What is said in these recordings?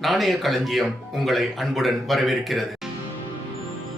நாணய களஞ்சியம் உங்களை அன்புடன் வரவேற்கிறது.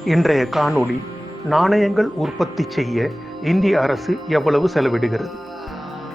இன்றைய காணொளி நாணயங்கள் உற்பத்தி செய்ய இந்திய அரசு எவ்வளவு செலவிடுகிறது?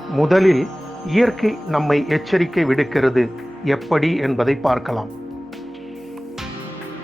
முதலில் இயற்கை நம்மை எச்சரிக்கை விடுக்கிறது எப்படி என்பதை பார்க்கலாம்.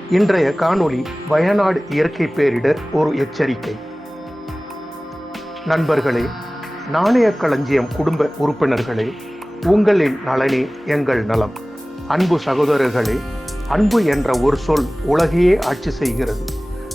இன்றைய காணொளி வயநாடு இயற்கை பேரிடர் ஒரு எச்சரிக்கை. நண்பர்களே நாணய களஞ்சியம் குடும்ப உறுப்பினர்களே உங்களின் நலனே எங்கள் நலம். அன்பு சகோதரர்களே அன்பு என்ற ஒரு சொல் உலகையே ஆட்சி செய்கிறது.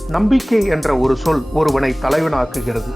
நம்பிக்கை என்ற ஒரு சொல் ஒருவனை தலைவனாக்குகிறது.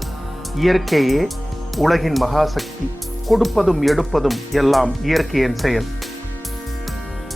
இயற்கையே உலகின் மகாசக்தி. கொடுப்பதும் எடுப்பதும் எல்லாம் இயற்கையின் செயல்.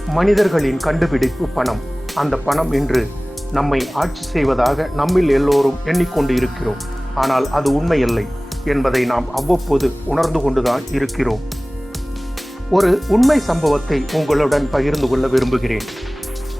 மனிதர்களின் கண்டுபிடிப்பு பணம். அந்த பணம் இன்று நம்மை ஆட்சி செய்வதாக நம்மில் எல்லோரும் எண்ணிக்கொண்டு இருக்கிறோம். ஆனால் அது உண்மையில்லை என்பதை நாம் அவ்வப்போது உணர்ந்து கொண்டுதான் இருக்கிறோம். ஒரு உண்மை சம்பவத்தை உங்களுடன் பகிர்ந்து கொள்ள விரும்புகிறேன்.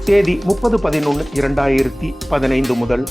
தேதி முப்பது பதினொன்று இரண்டாயிரத்தி பதினைந்து முதல்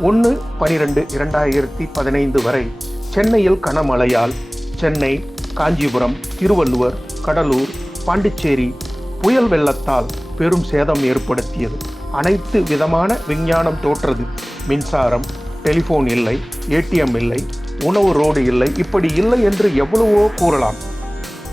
ஒன்று பனிரெண்டு இரண்டாயிரத்தி பதினைந்து வரை சென்னையில் கனமழையால் சென்னை காஞ்சிபுரம் திருவள்ளுவர் கடலூர் பாண்டிச்சேரி புயல் வெள்ளத்தால் பெரும் சேதம் ஏற்படுத்தியது. அனைத்து விதமான விஞ்ஞானம் தோற்றது. மின்சாரம் டெலிஃபோன் இல்லை ஏடிஎம் இல்லை உணவு ரோடு இல்லை இப்படி இல்லை என்று எவ்வளவோ கூறலாம்.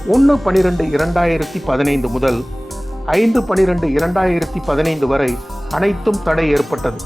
ஒன்று பனிரெண்டு இரண்டாயிரத்தி பதினைந்து முதல் ஐந்து பனிரெண்டு இரண்டாயிரத்தி பதினைந்து வரை அனைத்தும் தடை ஏற்பட்டது.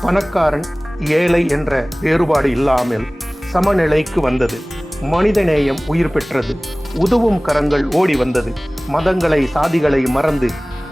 பணக்காரன் ஏழை என்ற வேறுபாடு இல்லாமல் சமநிலைக்கு வந்தது. மனிதநேயம் உயிர் பெற்றது. உதவும் கரங்கள் ஓடி வந்தது. மதங்களை சாதிகளை மறந்து.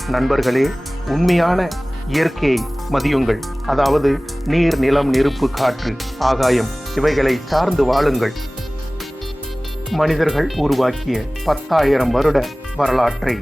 நண்பர்களே உண்மையான இயற்கையை மதியுங்கள். அதாவது நீர் நிலம் நெருப்பு காற்று ஆகாயம் இவைகளை சார்ந்து வாழுங்கள். மனிதர்கள் உருவாக்கிய பத்தாயிரம் வருட வரலாற்றை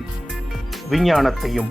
விஞ்ஞானத்தையும்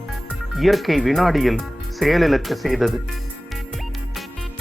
இயற்கை வினாடியில் செயலிழக்க செய்தது.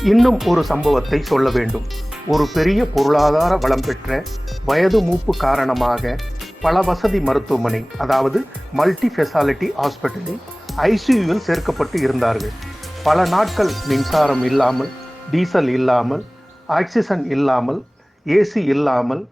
இன்னும் ஒரு சம்பவத்தை சொல்ல வேண்டும். ஒரு பெரிய பொருளாதார வளம் பெற்ற வயது மூப்பு காரணமாக பல வசதி மருத்துவமனை அதாவது மல்டி ஃபெசாலிட்டி ஹாஸ்பிட்டலில் ஐசியூவில் சேர்க்கப்பட்டு இருந்தார்கள். பல நாட்கள் மின்சாரம் இல்லாமல் டீசல் இல்லாமல் ஆக்சிஜன் இல்லாமல் ஏசி இல்லாமல்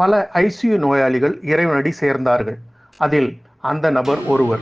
பல ஐசியு நோயாளிகள் இறைவனடி சேர்ந்தார்கள். அதில் அந்த நபர் ஒருவர்.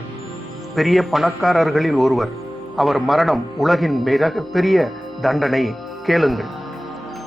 பெரிய பணக்காரர்களில் ஒருவர். அவர் மரணம் உலகின் மிக பெரிய தண்டனை கேளுங்கள்.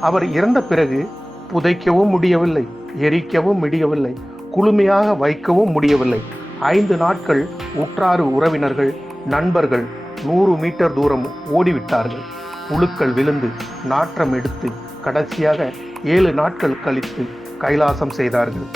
அவர் இறந்த பிறகு புதைக்கவும் முடியவில்லை எரிக்கவும் முடியவில்லை குளுமையாக வைக்கவும் முடியவில்லை. ஐந்து நாட்கள் உற்றாறு உறவினர்கள் நண்பர்கள் நூறு மீட்டர் தூரம் ஓடிவிட்டார்கள். புழுக்கள் விழுந்து நாற்றம் எடுத்து கடைசியாக ஏழு நாட்கள் கழித்து கைலாசம் செய்தார்கள்.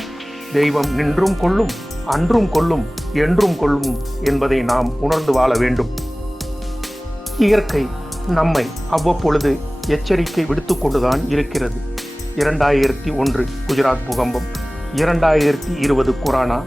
தெய்வம் நின்றும் கொள்ளும் அன்றும் கொள்ளும் என்றும் கொள்ளும் என்பதை நாம் உணர்ந்து வாழ வேண்டும். இயற்கை நம்மை அவ்வப்பொழுது எச்சரிக்கை விடுத்து கொண்டுதான் இருக்கிறது. இரண்டாயிரத்தி ஒன்று குஜராத் பூகம்பம் இரண்டாயிரத்தி இருபது கொரோனா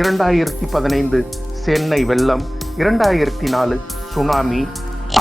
இரண்டாயிரத்தி பதினைந்து சென்னை வெள்ளம் இரண்டாயிரத்தி நாலு சுனாமி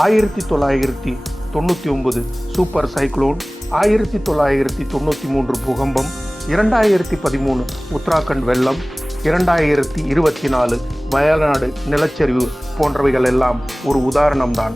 ஆயிரத்தி தொள்ளாயிரத்தி தொண்ணூற்றி ஒன்பது சூப்பர் சைக்ளோன் ஆயிரத்தி தொள்ளாயிரத்தி தொண்ணூற்றி மூன்று பூகம்பம் இரண்டாயிரத்தி பதிமூணு உத்தராகண்ட் வெள்ளம் இரண்டாயிரத்தி இருபத்தி நாலு வயநாடு நிலச்சரிவு போன்றவைகள் எல்லாம் ஒரு உதாரணம்தான்.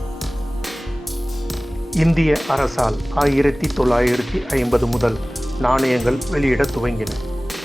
இந்திய அரசால் ஆயிரத்தி தொள்ளாயிரத்தி ஐம்பது முதல் நாணயங்கள் வெளியிட துவங்கின.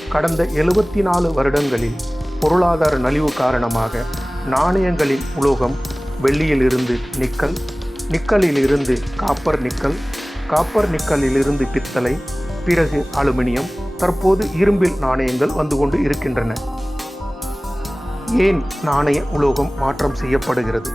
கடந்த எழுபத்தி நாலு வருடங்களில் பொருளாதார நலிவு காரணமாக நாணயங்களின் உலோகம் வெள்ளியிலிருந்து நிக்கல் நிக்கலிலிருந்து காப்பர் நிக்கல் காப்பர் நிக்கலிலிருந்து பித்தளை பிறகு அலுமினியம் தற்போது இரும்பில் நாணயங்கள் வந்து கொண்டு இருக்கின்றன. ஏன் நாணய உலோகம் மாற்றம் செய்யப்படுகிறது?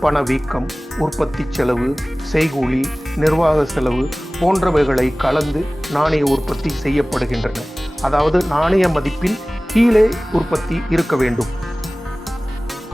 பணவீக்கம் உற்பத்தி செலவு செய்கூலி நிர்வாக செலவு போன்றவைகளை கலந்து நாணய உற்பத்தி செய்யப்படுகின்றன. அதாவது நாணய மதிப்பில் கீழே உற்பத்தி இருக்க வேண்டும்.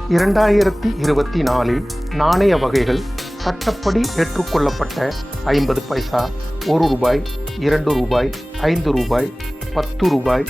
இரண்டாயிரத்தி இருபத்தி நாலில் நாணய வகைகள் சட்டப்படி ஏற்றுக்கொள்ளப்பட்ட ஐம்பது பைசா ஒரு ரூபாய் இரண்டு ரூபாய் ஐந்து ரூபாய் பத்து ரூபாய்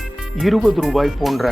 இருபது ரூபாய் போன்ற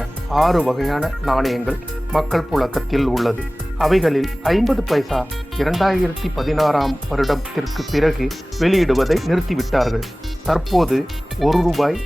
ஆறு வகையான நாணயங்கள் மக்கள் புழக்கத்தில் உள்ளது. அவைகளில் ஐம்பது பைசா இரண்டாயிரத்தி பதினாறாம் வருடத்திற்கு பிறகு வெளியிடுவதை நிறுத்திவிட்டார்கள். தற்போது ஒரு ரூபாய்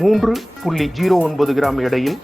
மூன்று புள்ளி ஜீரோ ஒன்பது கிராம் எடையில்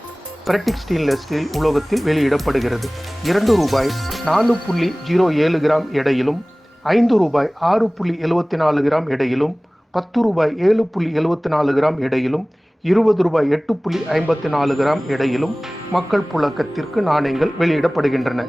பிரட்டிக் ஸ்டெயின்லெஸ் ஸ்டீல் உலோகத்தில் வெளியிடப்படுகிறது. இரண்டு ரூபாய் நாலு புள்ளி ஜீரோ ஏழு கிராம் எடையிலும் ஐந்து ரூபாய் ஆறு புள்ளி எழுபத்தி நாலு கிராம் எடையிலும் பத்து ரூபாய் ஏழு புள்ளி எழுபத்தி நாலு கிராம் எடையிலும் இருபது ரூபாய் எட்டு புள்ளி ஐம்பத்தி நாலு கிராம் எடையிலும் மக்கள் புழக்கத்திற்கு நாணயங்கள் வெளியிடப்படுகின்றன.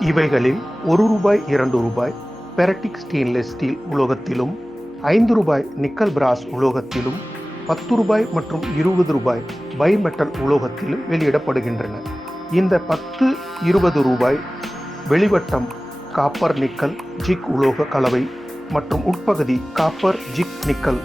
இவைகளில் ஒரு ரூபாய் இரண்டு ரூபாய் பெரட்டிக் ஸ்டெயின்லெஸ் ஸ்டீல் உலோகத்திலும் ஐந்து ரூபாய் நிக்கல் பிராஸ் உலோகத்திலும் பத்து ரூபாய் மற்றும் இருபது ரூபாய் பைமெட்டல் உலோகத்திலும் வெளியிடப்படுகின்றன. இந்த பத்து இருபது ரூபாய் வெளிவட்டம் காப்பர் நிக்கல் ஜிக் உலோக கலவை மற்றும் உட்பகுதி காப்பர் ஜிக் நிக்கல்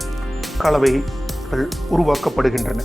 கலவைகள் உருவாக்கப்படுகின்றன.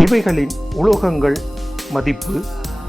இவைகளின் உலோகங்கள் மதிப்பு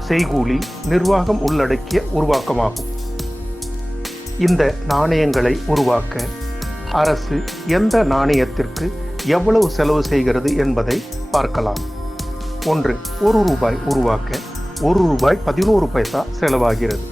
செய்கூலி நிர்வாகம் உள்ளடக்கிய உருவாக்கமாகும். இந்த நாணயங்களை உருவாக்க அரசு எந்த நாணயத்திற்கு எவ்வளவு செலவு செய்கிறது என்பதை பார்க்கலாம். ஒன்று ஒரு ரூபாய் உருவாக்க ஒரு ரூபாய் பதினோரு பைசா செலவாகிறது.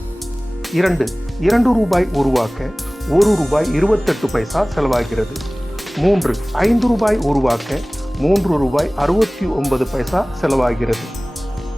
இரண்டு இரண்டு ரூபாய் உருவாக்க ஒரு ரூபாய் இருபத்தெட்டு பைசா செலவாகிறது. மூன்று ஐந்து ரூபாய் உருவாக்க மூன்று ரூபாய் அறுபத்தி ஒன்பது பைசா செலவாகிறது.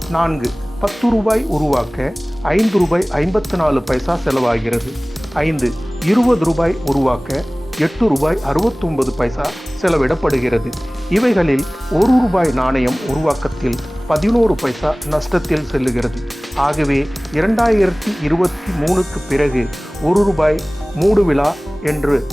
நான்கு பத்து ரூபாய் உருவாக்க ஐந்து ரூபாய் ஐம்பத்தி நாலு பைசா செலவாகிறது. ஐந்து இருபது ரூபாய் உருவாக்க எட்டு ரூபாய் அறுபத்தொன்பது பைசா செலவிடப்படுகிறது. இவைகளில் ஒரு ரூபாய் நாணயம் உருவாக்கத்தில் பதினோரு பைசா நஷ்டத்தில் செல்லுகிறது. ஆகவே இரண்டாயிரத்தி இருபத்தி மூணுக்கு பிறகு ஒரு ரூபாய் மூடு விழா என்று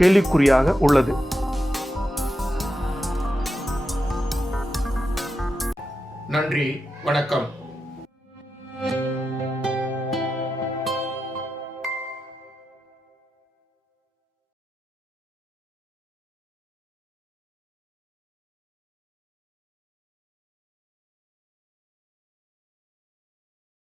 கேள்விக்குறியாக உள்ளது. நன்றி வணக்கம்.